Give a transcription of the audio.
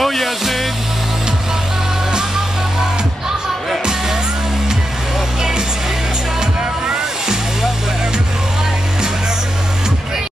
No Jerzy!